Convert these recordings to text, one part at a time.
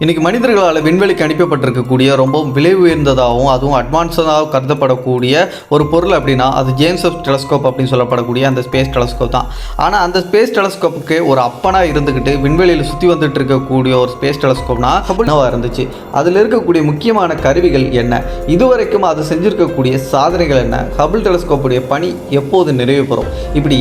இன்னைக்கு மனிதர்களால் விண்வெளிக்கு அனுப்பப்பட்டிருக்கக்கூடிய ரொம்ப விலை உயர்ந்ததாகவும் அதுவும் அட்வான்ஸாக கருதப்படக்கூடிய ஒரு பொருள் அப்படின்னா அது ஜேம்ஸ் ஆஃப் டெலஸ்கோப் அப்படின்னு சொல்லப்படக்கூடிய அந்த ஸ்பேஸ் டெலஸ்கோப் தான். ஆனால் அந்த ஸ்பேஸ் டெலஸ்கோப்புக்கு ஒரு அப்பனா இருந்துக்கிட்டு விண்வெளியில் சுற்றி வந்துட்டு இருக்கக்கூடிய ஒரு ஸ்பேஸ் டெலஸ்கோப்னா ஹபுல்னவா இருந்துச்சு? அதில் இருக்கக்கூடிய முக்கியமான கருவிகள் என்ன? இதுவரைக்கும் அது செஞ்சுருக்கக்கூடிய சாதனைகள் என்ன? ஹபிள் டெலஸ்கோப்புடைய பணி எப்போது நிறைவு பெறும்? இப்படி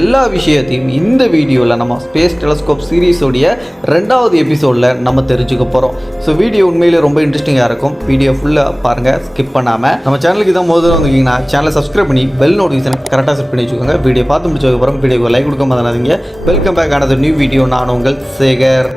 எல்லா விஷயத்தையும் இந்த வீடியோவில் நம்ம ஸ்பேஸ் டெலஸ்கோப் சீரீஸோடைய ரெண்டாவது எபிசோடில் நம்ம தெரிஞ்சுக்க போகிறோம் ஸோ வீடியோ உண்மையிலே ரொம்ப இன்ட்ரெஸ்டிங்காக இருக்கும். வீடியோ ஃபுல்லாக பாருங்கள் ஸ்கிப் பண்ணாமல் நம்ம சேனலுக்கு இதான் முதல்ல வந்தீங்கன்னா சேனலை சப்ஸ்கிரைப் பண்ணி பெல் நோட்டிஃபிகேஷன் கரெக்டாக செட் பண்ணி வச்சுக்கோங்க. வீடியோ பார்த்து முடிச்சதுக்கப்புறம் வீடியோக்கு லைக் கொடுக்க மறந்துடாதீங்க வெல்கம் பேக் ஆனது நியூ வீடியோ நான் உங்கள் சேகர்.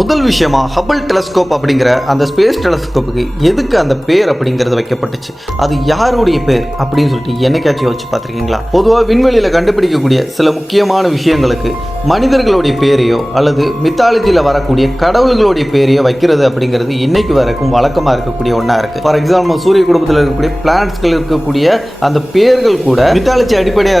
முதல் விஷயமா ஹபிள் டெலஸ்கோப் அப்படிங்கிற அந்த ஸ்பேஸ் டெலஸ்கோப்புக்கு எதுக்கு அந்த பேர் அப்படிங்கிறது வைக்கப்பட்டுச்சு? அது யாருடைய பேர் அப்படின்னு சொல்லிட்டு என்னைக்காச்சும் யோசிச்சு பார்த்துருக்கீங்களா? பொதுவாக விண்வெளியில் கண்டுபிடிக்கக்கூடிய சில முக்கியமான விஷயங்களுக்கு மனிதர்களுடைய பேரையோ அல்லது மித்தாலஜியில் வரக்கூடிய கடவுள்களுடைய பேரையோ வைக்கிறது அப்படிங்கிறது இன்னைக்கு வரைக்கும் வழக்கமாக இருக்கக்கூடிய ஒன்றா இருக்குது ஃபார் எக்ஸாம்பிள் சூரிய குடும்பத்தில் இருக்கக்கூடிய பிளானட்ஸ்கள் இருக்கக்கூடிய அந்த பேர்கள் கூட மித்தாலஜி அடிப்படையாக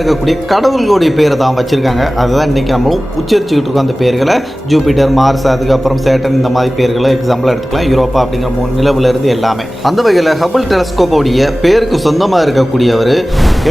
இருக்கக்கூடிய கடவுள்களுடைய பேரை தான் வச்சுருக்காங்க. அதுதான் இன்னைக்கு நம்மளும் உச்சரிச்சுக்கிட்டு இருக்கோம் அந்த பேர்களை. ஜூபிட்டர் மார்ஸ் அதுக்கப்புறம் சேட்டன் இந்த மாதிரி பேர்களை எக்ஸாம்பிளாக எடுத்துக்கலாம். யூரோப்பா அப்படிங்கிற மூணு நிலவுல இருந்து எல்லாமே. அந்த வகையில் ஹபிள் டெலஸ்கோப்போடைய பேருக்கு சொந்தமாக இருக்கக்கூடியவர்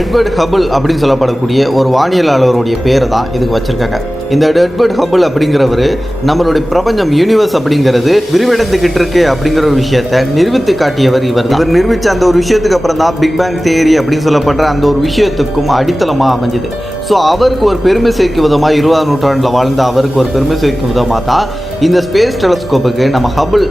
எட்வர்ட் ஹபிள் அப்படின்னு சொல்லப்படக்கூடிய ஒரு வானியலாளருடைய பேர் தான் இதுக்கு வச்சிருக்காங்க. இந்த எட்வர்ட் ஹபிள் அப்படிங்கிறவர் நம்மளுடைய பிரபஞ்சம் யூனிவர்ஸ் அப்படிங்கிறது விரிவடைந்துகிட்டு இருக்கு அப்படிங்கிற ஒரு விஷயத்தை நிரூபித்து காட்டியவர் இவர் இவர் நிரூபித்த அந்த ஒரு விஷயத்துக்கு அப்புறம் தான் பிக் பேங் தேரி அப்படின்னு சொல்லப்படுற அந்த ஒரு விஷயத்துக்கும் அடித்தளமாக அமைஞ்சுது. ஸோ அவருக்கு ஒரு பெருமை சேர்க்கும் விதமாக இருபதாம் நூற்றாண்டில் வாழ்ந்த அவருக்கு ஒரு பெருமை சேர்க்கும் விதமாக தான் இந்த ஸ்பேஸ் டெலஸ்கோப்புக்கு நம்ம ஹபிள்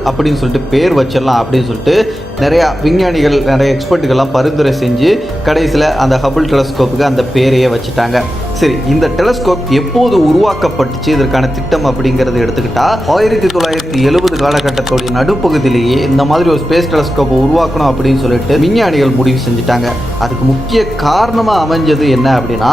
அப்படின்னு சொல்லிட்டு பேர் வச்சிடலாம் அப்படின்னு சொல்லிட்டு நிறையா விஞ்ஞானிகள் நிறைய எக்ஸ்பர்ட்டுகள்லாம் பரிந்துரை செஞ்சு கடைசியில் அந்த ஹபிள் டெலஸ்கோப்புக்கு அந்த பேரையே வச்சுட்டாங்க. சரி இந்த டெலஸ்கோப் எப்போது உருவாக்கப்பட்டுச்சு இதற்கான திட்டம் அப்படிங்கிறத எடுத்துக்கிட்டா ஆயிரத்தி தொள்ளாயிரத்தி எழுபது காலகட்டத்தோடைய நடுப்பகுதியிலேயே இந்த மாதிரி ஒரு ஸ்பேஸ் டெலஸ்கோப்பை உருவாக்கணும் அப்படின்னு சொல்லிட்டு விஞ்ஞானிகள் முடிவு செஞ்சுட்டாங்க. அதுக்கு முக்கிய காரணமாக அமைஞ்சது என்ன அப்படின்னா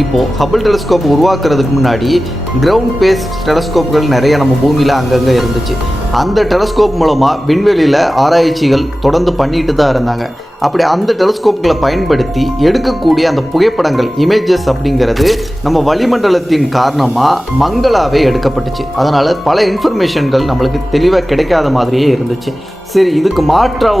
இப்போது ஹபுள் டெலஸ்கோப் உருவாக்குறதுக்கு முன்னாடி கிரவுண்ட் பேஸ் டெலஸ்கோப்புகள் நிறைய நம்ம பூமியில் அங்கங்கே இருந்துச்சு. அந்த டெலஸ்கோப் மூலமாக விண்வெளியில் ஆராய்ச்சிகள் தொடர்ந்து பண்ணிட்டு தான் இருந்தாங்க. அப்படி அந்த டெலஸ்கோப்களை பயன்படுத்தி எடுக்கக்கூடிய அந்த புகைப்படங்கள் இமேஜஸ் அப்படிங்கிறது நம்ம வளிமண்டலத்தின் காரணமாக மங்களாவே எடுக்கப்பட்டுச்சு. அதனால் பல இன்ஃபர்மேஷன்கள் நம்மளுக்கு தெளிவாக கிடைக்காத மாதிரியே இருந்துச்சு. சரி இதுக்கு மாற்றாக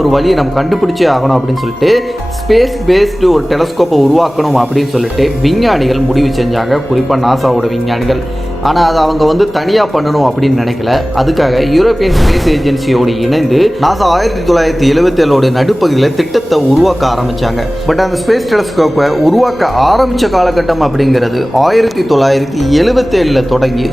ஒரு வழியை நம்ம கண்டுபிடிச்சே ஆகணும் அப்படின்னு சொல்லிட்டு ஸ்பேஸ் பேஸ்டு ஒரு டெலஸ்கோப்பை உருவாக்கணும் அப்படின்னு சொல்லிட்டு விஞ்ஞானிகள் முடிவு செஞ்சாங்க. குறிப்பாக நாசாவோட விஞ்ஞானிகள். ஆனால் அதை அவங்க வந்து தனியாக பண்ணணும் அப்படின்னு நினைக்கல. அதுக்காக யூரோப்பியன் ஸ்பேஸ் ஏஜென்சியோடு இணைந்து நாசா ஆயிரத்தி தொள்ளாயிரத்தி எழுபத்தி ஏழோட நடுப்பகுதியில் திட்டத்தை உருவாக்க ஆரம்பித்தாங்க பட் அந்த ஸ்பேஸ் டெலஸ்கோப்பை உருவாக்க ஆரம்பித்த காலகட்டம் அப்படிங்கிறது ஆயிரத்தி தொள்ளாயிரத்தி எழுபத்தேழில் தொடங்கி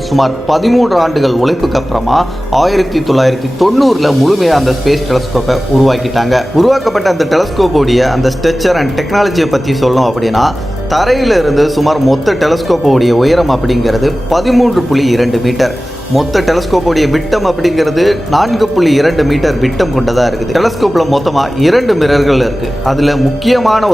சுமார் பதிமூன்று ஆண்டுகள் உழைப்புக்கு அப்புறமா ஆயிரத்தி தொள்ளாயிரத்தி தொண்ணூறில் முழுமையாக அந்த ஸ்பேஸ் டெலஸ்கோப்பை உருவாக்கிட்டாங்க. உருவாக்கப்பட்ட அந்த டெலஸ்கோப்போடைய அந்த ஸ்ட்ரக்சர் அண்ட் டெக்னாலஜியை பற்றி சொல்லணும் அப்படின்னா தரையிலிருந்து சுமார் மொத்த டெலஸ்கோப்போடைய உயரம் அப்படிங்கிறது பதிமூன்று புள்ளி இரண்டு மீட்டர். மொத்த டெலஸ்கோப்போடைய விட்டம் அப்படிங்கிறது நான்கு புள்ளி இரண்டு மீட்டர் விட்டம் கொண்டதாக இருக்குது. டெலஸ்கோப்பில் மொத்தமாக இரண்டு மிரர்கள் இருக்குது அதில் முக்கியமான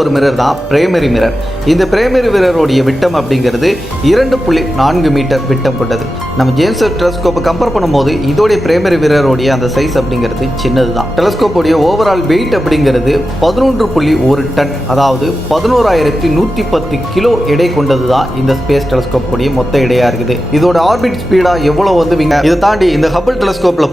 ஒரு மிரர் தான் பிரைமரி மிரர் இந்த பிரைமரி மிரருடைய விட்டம் அப்படிங்கிறது இரண்டு புள்ளி நான்கு மீட்டர் விட்டம் கொண்டது. நம்ம ஜேம்ஸ் டெலஸ்கோப்பை கம்பேர் பண்ணும்போது இதோடைய பிரைமரி மிரருடைய அந்த சைஸ் அப்படிங்கிறது சின்னது தான் டெலஸ்கோப்போடைய ஓவரால் வெயிட் அப்படிங்கிறது பதினொன்று புள்ளி ஒரு டன் அதாவது பதினோராயிரத்தி நூற்றி பத்து கிலோ எடை கொண்டது தான் இந்த ஸ்பேஸ் டெலஸ்கோப்போடைய மொத்த எடையாக இருக்குது. இதோட ஆர்பிட் ஸ்பீடாக எவ்வளோ வந்து இதை தாண்டி இந்த ஹபிள் டெலஸ்கோப்பில்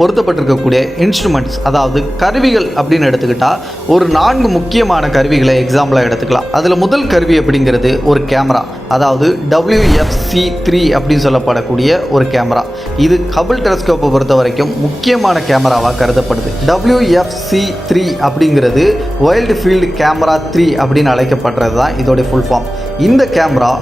பொருத்தப்பட்டிருக்கக்கூடிய இன்ஸ்ட்ருமெண்ட்ஸ் அதாவது கருவிகள் அப்படின்னு எடுத்துக்கிட்டால் ஒரு நான்கு முக்கியமான கருவிகளை எக்ஸாம்பிளாக எடுத்துக்கலாம். அதில் முதல் கருவி அப்படிங்கிறது ஒரு கேமரா அதாவது டபிள்யூஎஃப்சி த்ரீ அப்படின்னு சொல்லப்படக்கூடிய ஒரு கேமரா இது ஹபிள் டெலஸ்கோப்பை பொறுத்த வரைக்கும் முக்கியமான கேமராவாக கருதப்படுது. டபிள்யூஎஃப்சி த்ரீ அப்படிங்கிறது வைல்டு ஃபீல்டு கேமரா த்ரீ அப்படின்னு அழைக்கப்படுறது தான் இதோடைய ஃபுல் ஃபார்ம் இந்த கேமரா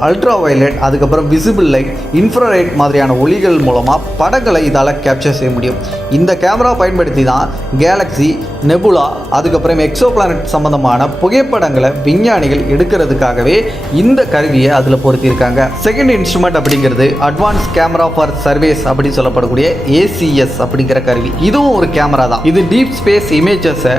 அல்ட்ரா வயலட் அதுக்கப்புறம் விசிபிள் லைட் இன்ஃப்ராரைட் மாதிரியான ஒளிகள் மூலமாக படங்களை இதால் கேப்சர் செய்ய முடியும். இந்த கேமரா பயன்படுத்தி தான் கேலக்ஸி நெபுலா அதுக்கப்புறம் எக்ஸோ பிளானட் சம்பந்தமான புகைப்படங்களை விஞ்ஞானிகள் எடுக்கிறதுக்காகவே இந்த கருவியை அதில் பொருத்தியிருக்காங்க. செகண்ட் இன்ஸ்ட்ருமெண்ட் அப்படிங்கிறது அட்வான்ஸ் கேமரா ஃபார் சர்வேஸ் அப்படின்னு சொல்லப்படக்கூடிய ஏசிஎஸ் அப்படிங்கிற கருவி. இதுவும் ஒரு கேமரா தான். இது டீப் ஸ்பேஸ் இமேஜஸை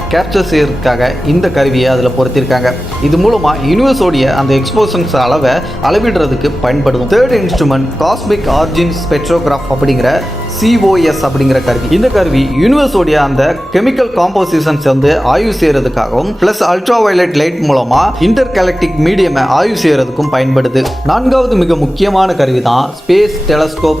கேப்சர் செய்யறதுக்காக இந்த கருவியை அதில் பொருத்தியிருக்காங்க. இது மூலமாக யூனிவர்ஸோடைய அந்த எக்ஸ்போசன்ஸ் அளவை அளவிடுறதுக்கு பயன்படும் third instrument cosmic origin spectrograph அப்படிங்கிற அப்படிங்கிற சிஓஎஸ் அப்படிங்கிற கருவி. இந்த கருவி யூனிவர்ஸோடைய அந்த கெமிக்கல் காம்போசிஷன்ஸ் வந்து ஆய்வு செய்யறதுக்காகவும் பிளஸ் அல்ட்ரா வயலட் லைட் மூலமா இன்டர் கேலக்டிக் மீடியமை ஆய்வு செய்யறதுக்கும் பயன்படுது. நான்காவது மிக முக்கியமான கருவி தான் ஸ்பேஸ் டெலஸ்கோப்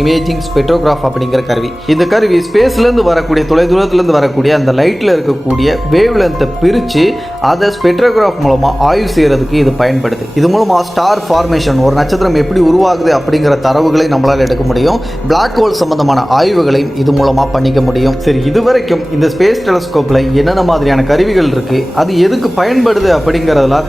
இமேஜிங் ஸ்பெட்ரோகிராஃப் அப்படிங்கிற கருவி. இந்த கருவி ஸ்பேஸ்ல இருந்து வரக்கூடிய தொலைதூரத்துலேருந்து வரக்கூடிய அந்த லைட்ல இருக்கக்கூடிய வேவ் லென்த்தை பிரிச்சு அதை ஸ்பெட்ரோகிராஃப் மூலமா ஆய்வு செய்யறதுக்கு இது பயன்படுது. இது மூலமா ஸ்டார் ஃபார்மேஷன் ஒரு நட்சத்திரம் எப்படி உருவாகுது அப்படிங்கிற தரவுகளை நம்மளால் எடுக்க முடியும். பிளாக் ஹோல்ஸ் சம்பந்தமான ஆய்வுகளையும் இது மூலமாக பண்ணிக்க முடியும். சரி இதுவரைக்கும் இந்த ஸ்பேஸ் டெலஸ்கோப்பில் என்னென்ன மாதிரியான கருவிகள் இருக்குது அது எதுக்கு பயன்படுது அப்படிங்கிறதெல்லாம்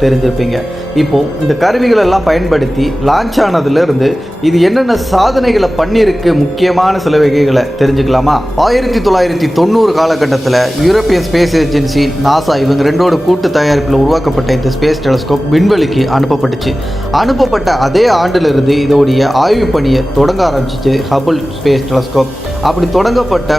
தெரிஞ்சிருப்பீங்க. இப்போ இந்த கருவிகள் எல்லாம் பயன்படுத்தி லான்ச் ஆனதுலேருந்து இது என்னென்ன சாதனைகளை பண்ணியிருக்கு முக்கியமான சில வகைகளை தெரிஞ்சுக்கலாமா? ஆயிரத்தி தொள்ளாயிரத்தி தொண்ணூறு காலகட்டத்தில் யூரோப்பியன் ஸ்பேஸ் ஏஜென்சி நாசா இவங்க ரெண்டோட கூட்டு தயாரிப்பில் உருவாக்கப்பட்ட இந்த ஸ்பேஸ் டெலஸ்கோப் விண்வெளிக்கு அனுப்பப்பட்டுச்சு. அனுப்பப்பட்ட அதே ஆண்டிலிருந்து இதோடைய ஆய்வு பணியை தொடங்க ஆரம்பிச்சிச்சு ஹபுல் ஸ்பேஸ் டெலஸ்கோப் அப்படி தொடங்கப்பட்ட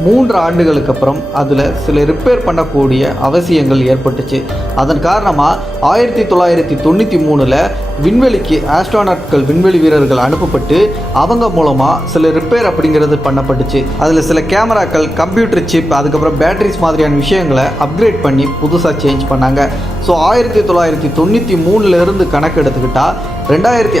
மூன்று ஆண்டுகளுக்கு அப்புறம் அதில் சில ரிப்பேர் பண்ணக்கூடிய அவசியங்கள் ஏற்பட்டுச்சு. அதன் காரணமாக ஆயிரத்தி தொள்ளாயிரத்தி தொண்ணூற்றி மூணில் விண்வெளிக்கு ஆஸ்ட்ரானாட்கள் விண்வெளி வீரர்கள் அனுப்பப்பட்டு அவங்க மூலமாக சில ரிப்பேர் அப்படிங்கிறது பண்ணப்பட்டுச்சு. அதில் சில கேமராக்கள் கம்ப்யூட்டர் சிப் அதுக்கப்புறம் பேட்டரிஸ் மாதிரியான விஷயங்களை அப்கிரேட் பண்ணி புதுசாக சேஞ்ச் பண்ணாங்க. ஸோ ஆயிரத்தி தொள்ளாயிரத்தி தொண்ணூற்றி மூணுலேருந்து கணக்கு எடுத்துக்கிட்டால் ரெண்டாயிரத்தி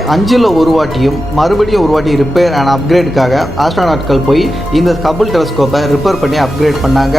அஞ்சில் ஒரு வாட்டியும் மறுபடியும் ஒரு வாட்டி ரிப்பேர் அண்ட் அப்கிரேடுக்காக ஆஸ்ட்ரானாட்கள் போய் இந்த கபுல் டெலஸ்கோப்பை ரிப்பேர் பண்ணி அப்கிரேட் பண்ணாங்க.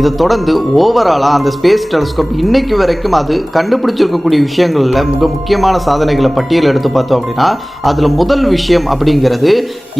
இதை தொடர்ந்து ஓவராலாக அந்த ஸ்பேஸ் டெலஸ்கோப் இன்னைக்கு வரைக்கும் அது கண்டுபிடிச்சிருக்கக்கூடிய விஷயங்களில் மிக முக்கியமான சாதனைகளை பட்டியல் எடுத்து பார்த்தோம் அப்படின்னா அதில் முதல் விஷயம் அப்படிங்கிறது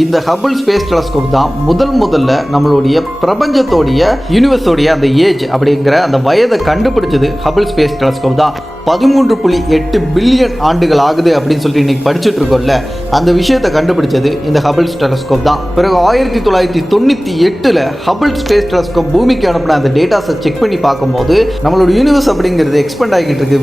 இந்த ஹபிள் ஸ்பேஸ் டெலஸ்கோப் தான் முதல் முதல்ல நம்மளுடைய பிரபஞ்சத்தோடைய யூனிவர்ஸோடைய அந்த ஏஜ் அப்படிங்கிற அந்த வயதை கண்டுபிடிச்சது ஹபிள் ஸ்பேஸ் டெலஸ்கோப் தான். பதிமூன்று புள்ளி எட்டு பில்லியன் ஆண்டுகள் ஆகுது அப்படின்னு சொல்லிட்டு இன்றைக்கி படிச்சுட்டு இருக்கோம்ல அந்த விஷயத்தை கண்டுபிடிச்சது இந்த ஹபிள் டெலஸ்கோப் தான். பிறகு ஆயிரத்தி தொள்ளாயிரத்தி தொண்ணூற்றி எட்டில் ஹபிள் ஸ்பேஸ் டெலஸ்கோப் பூமிக்கு அனுப்பின அந்த டேட்டாஸை செக் பண்ணி பார்க்கும்போது நம்மளோட யூனிவர்ஸ் அப்படிங்கிறது எக்ஸ்பெண்ட் ஆகிட்டு இருக்கு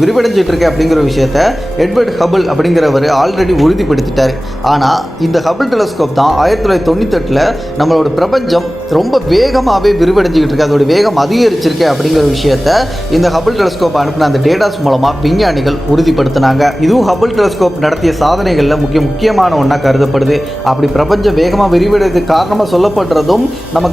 விரிவடைஞ்சிட்டு இருக்கு அப்படிங்கிற விஷயத்த எட்வர்ட் ஹபிள் அப்படிங்கிறவர் ஆல்ரெடி உறுதிப்படுத்திட்டார். ஆனால் இந்த ஹபிள் டெலஸ்கோப் தான் ஆயிரத்தி தொள்ளாயிரத்தி தொண்ணூத்தெட்டில் நம்மளோட பிரபஞ்சம் ரொம்ப வேகமாகவே விரிவடைஞ்சிக்கிட்டு இருக்கு அதோட வேகம் அதிகரிச்சிருக்கு அப்படிங்கிற விஷயத்த இந்த ஹபிள் டெலஸ்கோப் அனுப்பின அந்த டேட்டாஸ் மூலமாக விஞ்ஞானிகள் உறுதிப்படுத்தினாங்க. இதுவும் ஹபிள் டெலஸ்கோப் நடத்திய சாதனைகளில் முக்கிய முக்கியமான ஒன்றா கருதப்படுது. அப்படி பிரபஞ்சம் வேகமாக விரிவடைது காரணமாக சொல்லப்படுறதும் நம்ம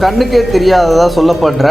கண்ணுக்கே தெரியாததாக சொல்லப்படுற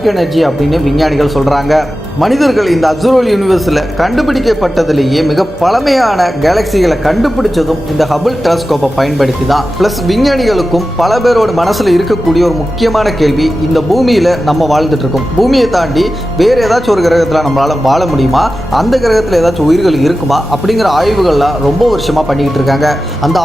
டார்க் எனர்ஜி அப்படின்னு விஞ்ஞானிகள் சொல்கிறாங்க மனிதர்கள் இந்த அசுரோல் யூனிவர்ஸில் கண்டுபிடிக்கப்பட்டதுலேயே மிக பழமையான கேலக்சிகளை கண்டுபிடிச்சதும் இந்த ஹபிள் டெலஸ்கோப்பை பயன்படுத்தி தான் ப்ளஸ் விஞ்ஞானிகளுக்கும் பல பேரோட மனசில் இருக்கக்கூடிய ஒரு முக்கியமான கேள்வி இந்த பூமியில் நம்ம வாழ்ந்துட்டு இருக்கோம். பூமியை தாண்டி வேறு ஏதாச்சும் ஒரு கிரகத்தில் நம்மளால் வாழ முடியுமா? அந்த கிரகத்தில் ஏதாச்சும் உயிர்கள் இருக்குமா? அப்படிங்கிற ஆய்வுகள்லாம் ரொம்ப வருஷமாக பண்ணிக்கிட்டு இருக்காங்க. அந்த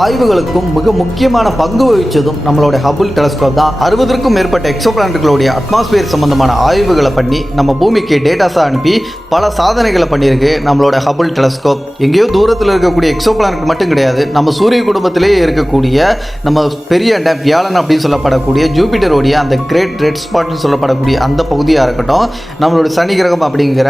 ஆய்வுகளுக்கும் மிக முக்கியமான பங்கு வகிச்சதும் நம்மளோட ஹபுல் டெலஸ்கோப் தான். அறுபதற்கும் மேற்பட்ட எக்ஸோ பிளானட்டுகளுடைய அட்மாஸ்பியர் சம்பந்தமான ஆய்வுகளை பண்ணி நம்ம பூமிக்கு டேட்டாஸாக அனுப்பி பல சாதனைகளை பண்ணியிருக்கு நம்மளோட ஹபுள் டெலஸ்கோப் எங்கேயோ தூரத்தில் இருக்கக்கூடிய எக்ஸோ பிளானட் மட்டும் கிடையாது நம்ம சூரிய குடும்பத்திலேயே இருக்கக்கூடிய நம்ம பெரிய அண்டம் வியாழன் அப்படின்னு சொல்லப்படக்கூடிய ஜூபிட்டருடைய அந்த கிரேட் ரெட் ஸ்பாட்னு சொல்லப்படக்கூடிய அந்த பகுதியாக இருக்கட்டும் நம்மளோட சனி கிரகம் அப்படிங்கிற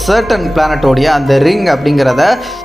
சர்டன் பிளானட்டோடைய அந்த ரிங் அப்படிங்கிறத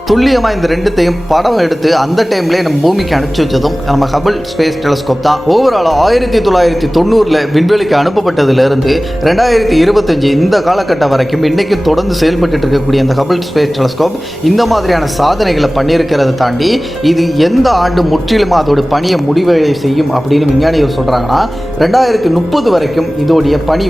துல்லியமாக இந்த ரெண்டுத்தையும் படம் எடுத்து அந்த டைம்லேயே நம்ம பூமிக்கு அனுப்பிச்சு வச்சதும் நம்ம ஹபிள் ஸ்பேஸ் டெலஸ்கோப் தான். ஓவரால் ஆயிரத்தி தொள்ளாயிரத்தி தொண்ணூறில் விண்வெளிக்கு அனுப்பப்பட்டதிலிருந்து ரெண்டாயிரத்தி இருபத்தஞ்சு இந்த காலகட்டம் வரைக்கும் இன்றைக்கும் தொடர்ந்து செயல்பட்டு இருக்கக்கூடிய அந்த ஹபிள் ஸ்பேஸ் டெலஸ்கோப் இந்த மாதிரியான சாதனைகளை பண்ணியிருக்கிறத தாண்டி இது எந்த ஆண்டு முற்றிலுமா அதோட பணியை முடிவை செய்யும் அப்படின்னு விஞ்ஞானிகள் சொல்கிறாங்கன்னா ரெண்டாயிரத்தி முப்பது வரைக்கும் இதோடைய பணி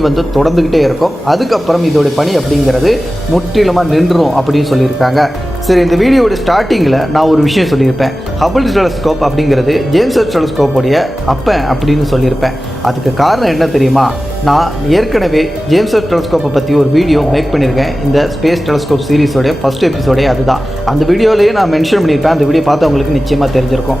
வந்து தொடர்ந்துக்கிட்டே இருக்கும். அதுக்கப்புறம் இதோடைய பணி அப்படிங்கிறது முற்றிலுமாக நின்றும் அப்படின்னு சொல்லியிருக்காங்க. சரி இந்த வீடியோட ஸ்டார்டிங்கில் நான் ஒரு விஷயம் சொல்லியிருப்பேன். ஹபிள் டெலஸ்கோப் அப்படிங்கிறது ஜேம்ஸ் டெலஸ்கோப்புடைய அப்பன் அப்படின்னு சொல்லியிருப்பேன். அதுக்கு காரணம் என்ன தெரியுமா? நான் ஏற்கனவே ஜேம்ஸ் வெப் டெலஸ்கோப்பை பற்றி ஒரு வீடியோ மேக் பண்ணியிருக்கேன். இந்த ஸ்பேஸ் டெலஸ்கோப் சீரிஸோடைய ஃபஸ்ட் எபிசோடே அதுதான். அந்த வீடியோலேயே நான் மென்ஷன் பண்ணியிருப்பேன். அந்த வீடியோ பார்த்தவங்களுக்கு நிச்சயமாக தெரிஞ்சிருக்கும்.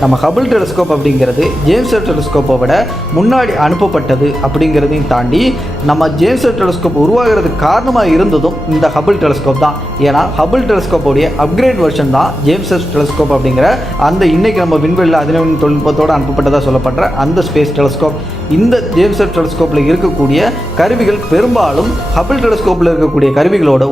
நம்ம ஹபிள் டெலஸ்கோப் அப்படிங்கிறது ஜேம்ஸ் வெப் டெலஸ்கோப்பை விட முன்னாடி அனுப்பப்பட்டது அப்படிங்கிறதையும் தாண்டி நம்ம ஜேம்ஸ் வெப் டெலஸ்கோப் உருவாகிறதுக்கு காரணமாக இருந்ததும் இந்த ஹபிள் டெலஸ்கோப் தான். ஏன்னா ஹபிள் டெலஸ்கோப்போடைய அப்கிரேட் வெர்ஷன் தான் ஜேம்ஸ் வெப் டெலஸ்கோப் அப்படிங்கிற அந்த இன்றைக்கி நம்ம விண்வெளியில் அதிநவீன தொழில்நுட்பத்தோடு அனுப்பப்பட்டதாக சொல்லப்படுற அந்த ஸ்பேஸ் டெலஸ்கோப் இந்த ஜேம்ஸ் வெப் டெலஸ்கோப்பில் இருக்கக்கூடிய கருவிகள் பெரும்பாலும் ஹபிள் டெலஸ்கோப்பில் இருக்கக்கூடிய கருவிகளோட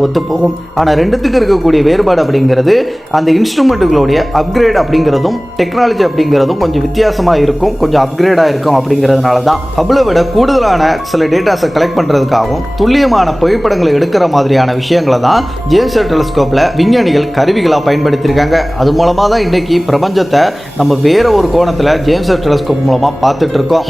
ஒத்துப்போகும். ஆனால் ரெண்டுத்துக்கு இருக்கக்கூடிய வேறுபாடு அப்படிங்கிறது அந்த இன்ஸ்ட்ருமெண்ட்டுகளுடைய அப்கிரேட் அப்படிங்கிறதும் டெக்னாலஜி அப்படிங்கிறதும் கொஞ்சம் வித்தியாசமாக இருக்கும் கொஞ்சம் அப்கிரேடாக இருக்கும் அப்படிங்கிறதுனால தான் ஹபிளை விட கூடுதலான சில டேட்டாஸை கலெக்ட் பண்ணுறதுக்காகவும் துல்லியமான புகைப்படங்களை எடுக்கிற மாதிரியான விஷயங்களை தான் ஜேம்ஸ் டெலஸ்கோப்பில் விஞ்ஞானிகள் கருவிகளாக பயன்படுத்தியிருக்காங்க. அது மூலமாக தான் இன்றைக்கி பிரபஞ்சத்தை நம்ம வேற ஒரு கோணத்தில் ஜேம்ஸ் டெலஸ்கோப் மூலமாக பார்த்துட்டு இருக்கோம்.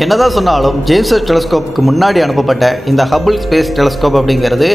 என்னதான் சொன்னாலும் ஜேம்ஸ் டெலஸ்கோப்புக்கு முன்னாடி முன்னாடி அனுப்பப்பட்ட இந்த ஹபிள் ஸ்பேஸ் டெலஸ்கோப் அப்படிங்கிறது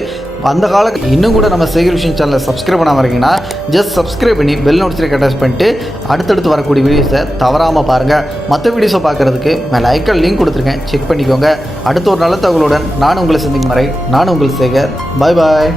அந்த கால இன்னும் கூட நம்ம சேகர் விஷயம் சேனலை சப்ஸ்கிரைப் பண்ணாமல் இருக்கீங்கன்னா ஜஸ்ட் சப்ஸ்கிரைப் பண்ணி பெல் நோட்டிஃபிகேஷன் அட்டாச் பண்ணிட்டு அடுத்தடுத்து வரக்கூடிய வீடியோஸை தவறாமல் பாருங்கள் மற்ற வீடியோஸை பார்க்குறதுக்கு மேலே ஐக்கல் லிங்க் கொடுத்துருக்கேன். செக் பண்ணிக்கோங்க. அடுத்த ஒரு நல்ல தகவலுடன் நான் உங்களை சந்திக்கும் வரை நான் உங்கள் சேகர் பாய் பாய்